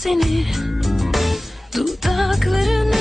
seni. Dudaklarını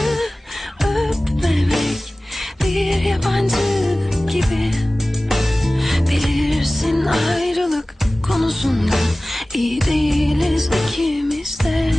öpmemek Bir yabancı gibi. Bilirsin ayrılık konusunda iyi değiliz ikimiz de.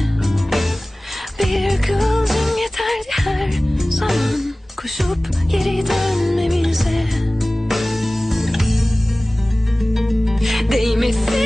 Bir kıvılcım yeterdi her zaman Koşup geri dönmemize. Değmesin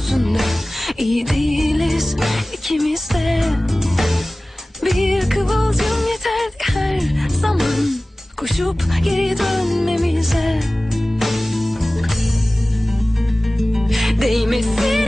konusunda iyi değiliz ikimiz de. Bir kıvılcım yeterdi her zaman Koşup geri dönmemize. Değmesin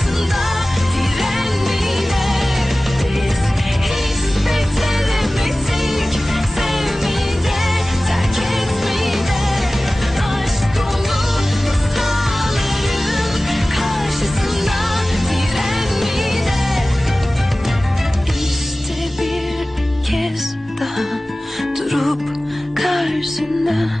yüzünden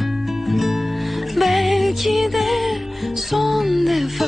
Belki de son defa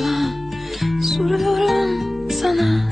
soruyorum sana.